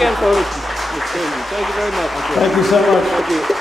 again, folks. Thank you very much. Thank you so much. Thank you.